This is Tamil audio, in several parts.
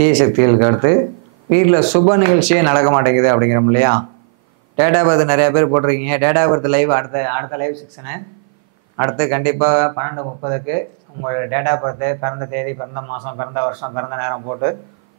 தீய சக்திகளுக்கு அடுத்து வீட்டில் சுப நிகழ்ச்சியே நடக்க மாட்டேங்குது அப்படிங்கிறோம் இல்லையா? டேட்டா பர்த் நிறைய பேர் போட்டிருக்கீங்க. டேட்டா பர்த் லைவ் அடுத்த அடுத்த லைவ் செக்ஷனு அடுத்து கண்டிப்பாக பன்னெண்டு முப்பதுக்கு உங்களோட டேட்டா பர்த்து பிறந்த தேதி பிறந்த மாதம் பிறந்த வருஷம் பிறந்த நேரம் போட்டு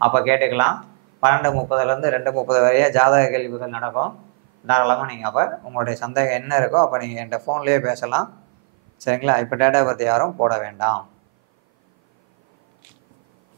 அப்போ கேட்டுக்கலாம். பன்னெண்டு முப்பதுலேருந்து ரெண்டு முப்பது வரைய ஜாதக கேள்விகள் நடக்கும். தாராளமாக நீங்கள் அப்போ உங்களுடைய சந்தேகம் என்ன இருக்கோ அப்போ நீங்கள் என்கிட்ட ஃபோன்லேயே பேசலாம். சரிங்களா? இப்போ டேட்டா பர்த் யாரும் போட வேண்டாம்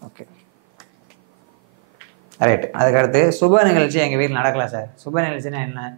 ஓகே ரைட் அதுக்கடுத்து சுப நிகழ்ச்சி எங்கள் வீட்டில் நடக்கல சார். சுப நிகழ்ச்சினா என்ன?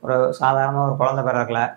ஒரு சாதாரணமாக ஒரு குழந்தை பிறக்கல.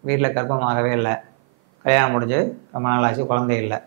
வீட்டில் கர்ப்பமாகவே இல்லை. கல்யாணம் முடிஞ்சு ரொம்ப நாள் ஆச்சு குழந்தை இல்லை.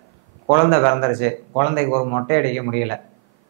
குழந்தை பிறந்துருச்சு. குழந்தைக்கு ஒரு மொட்டை அடிக்க முடியல.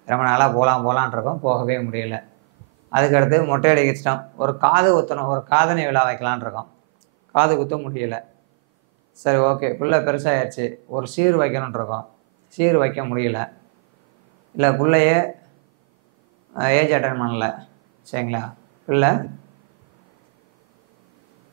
ரொம்ப நாளாக போகலாம் போகலான்ட்ருக்கோம் போகவே முடியல. அதுக்கடுத்து மொட்டை அடிக்கிச்சிட்டோம் ஒரு காது குத்தணும் ஒரு காதணி விழா வைக்கலான் இருக்கோம். காது குத்த முடியல. சரி ஓகே. பிள்ளை பெருசாகிடுச்சு ஒரு சீர் வைக்கணுன்ட்ருக்கோம் சீர் வைக்க முடியல. இல்லை பிள்ளைய ஏஜ் அட்டன் பண்ணல. சரிங்களா? இல்லை?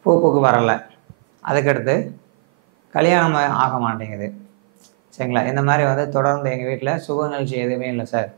பூப்புக்கு வரலை. அதுக்கடுத்து கல்யாணம் ஆக மாட்டேங்குது. சரிங்களா? இந்த மாதிரி வந்து தொடர்ந்து எங்கள் வீட்டில் சுப நிகழ்ச்சி எதுவுமே இல்லை சார்.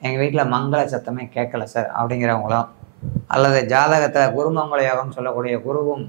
எங்கள் வீட்டில் மங்கள சத்தமே கேட்கல சார் அப்படிங்கிறவங்களும் அல்லது ஜாதகத்தில் குருமங்கள யோகம் சொல்லக்கூடிய குருவும்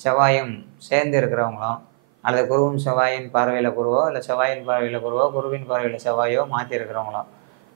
செவ்வாயும் சேர்ந்து இருக்கிறவங்களும் அல்லது குருவும் செவ்வாயின் பார்வையில் குருவோ இல்லை செவ்வாயின் பார்வையில் குருவோ குருவின் பார்வையில் செவ்வாயோ மாற்றி இருக்கிறவங்களும்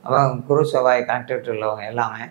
அப்போ குரு செவ்வாய் கனெக்டிவிட்டி உள்ளவங்க எல்லாமே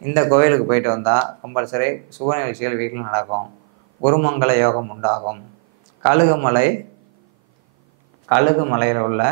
இந்த கோவிலுக்கு போயிட்டு வந்தால் கம்பல்சரி சுப நிகழ்ச்சிகள் வீட்டில் நடக்கும். குருமங்கள யோகம் உண்டாகும். கழுகுமலை கழுகு மலையில் உள்ள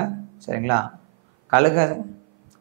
சரிங்களா? கழுக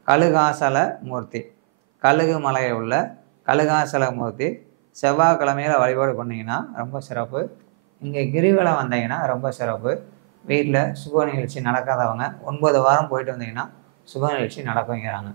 கழுகாசல மூர்த்தி. கழுகு மலையில் உள்ள கழுகாசல மூர்த்தி செவ்வாய்க்கிழமையில் வழிபாடு பண்ணிங்கன்னா ரொம்ப சிறப்பு. இங்கே கிரிவலம் வந்தீங்கன்னா ரொம்ப சிறப்பு. வீட்டில் சுப நிகழ்ச்சி நடக்காதவங்க ஒன்பது வாரம் போயிட்டு வந்தீங்கன்னா சுப நிகழ்ச்சி நடக்குங்கிறாங்க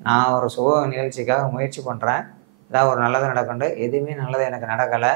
நான் ஒரு சுப நிகழ்ச்சிக்காக முயற்சி பண்ணுறேன் ஏதாவது ஒரு நல்லது நடக்கண்டு. எதுவுமே நல்லது எனக்கு நடக்கலை.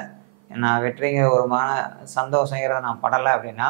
நான் வெற்றிங்கிற ஒரு மன சந்தோஷங்கிறத நான் படலை அப்படின்னா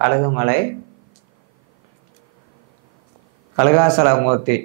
கழுகுமலை கழுகாசலமூர்த்தி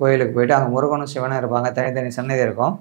கோயிலுக்கு போயிட்டு அங்கே முருகனும் சிவனும் இருப்பாங்க. தனித்தனி சன்னதி இருக்கும்.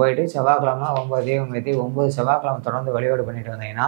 போயிட்டு செவ்வாய்க்கிழமை ஒம்பது தீபம் ஏற்றி ஒம்பது செவ்வாய்க்கிழமை தொடர்ந்து வழிபாடு பண்ணிட்டு வந்தீங்கன்னா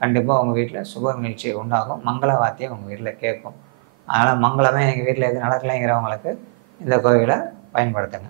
கண்டிப்பாக உங்கள் வீட்டில் சுப நிகழ்ச்சி உண்டாகும். மங்கள வார்த்தையை உங்கள் வீட்டில் கேட்கும். அதனால் மங்களமே எங்கள் வீட்டில் எது நடக்கலைங்கிறவங்களுக்கு இந்த கோவிலை பயன்படுத்துங்க.